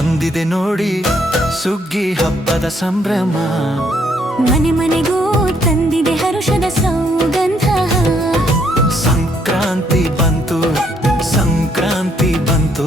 ಬಂದಿದೆ ನೋಡಿ ಸುಗ್ಗಿ ಹಬ್ಬದ ಸಂಭ್ರಮ. ಮನೆ ಮನೆಗೂ ತಂದಿದೆ ಹರುಷದ ಸೌಗಂಧ. ಸಂಕ್ರಾಂತಿ ಬಂತು ಸಂಕ್ರಾಂತಿ ಬಂತು.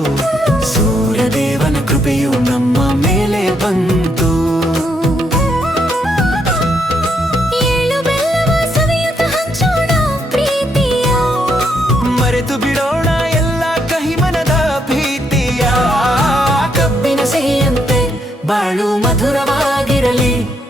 ಬಾಳು ಮಧುರವಾಗಿರಲಿ.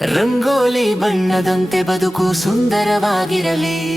ರಂಗೋಲಿ ಬಣ್ಣದಂತೆ ಬದುಕು ಸುಂದರವಾಗಿರಲಿ.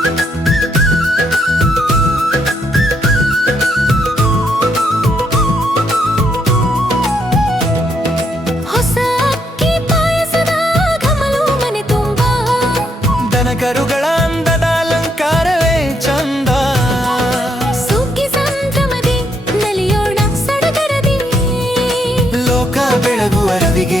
ರವಿಗೆ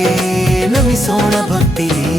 ನಮಿಸೋಣ ಭಕ್ತಿ.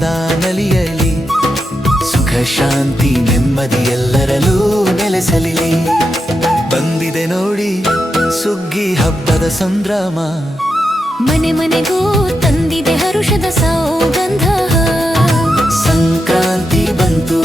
ಸದಾ ನಲಿಯಲಿ. ಸುಖ ಶಾಂತಿ ನೆಮ್ಮದಿ ಎಲ್ಲರಲ್ಲೂ ನೆಲೆಸಲಿಲಿ. ಬಂದಿದೆ ನೋಡಿ ಸುಗ್ಗಿ ಹಬ್ಬದ ಸಂಭ್ರಮ. ಮನೆ ಮನೆಗೂ ತಂದಿದೆ ಹರುಷದ ಸೌಗಂಧ. ಸಂಕ್ರಾಂತಿ ಬಂತು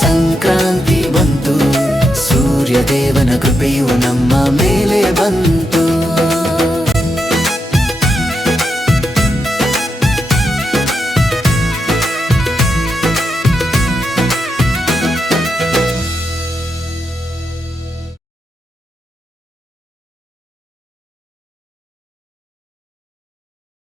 ಸಂಕ್ರಾಂತಿ ಬಂತು. ಸೂರ್ಯದೇವನ ಕೃಪೆಯು ನಮ್ಮ ಮೇಲೆ